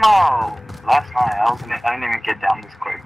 know. Last night, I, was, I didn't even get down this quick.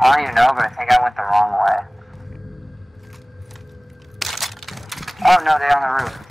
I don't even know, but I think I went the wrong way. Oh no, they're on the roof.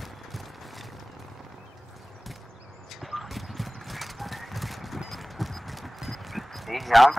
Did he jump?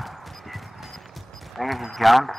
I think he jump.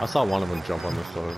I saw one of them jump on the sword.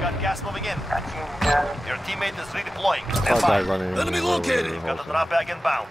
Got gas moving in. Got you, Your teammate is redeploying. I saw Stand a guy by. running in Enemy the middle of the located. Got the whole drop bag inbound.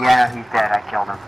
Yeah, he's dead. I killed him.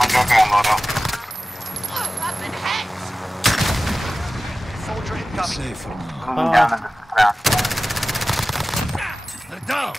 I'm jumping on Lodo. Soldier incoming. Safe for now. Moving down to the ground.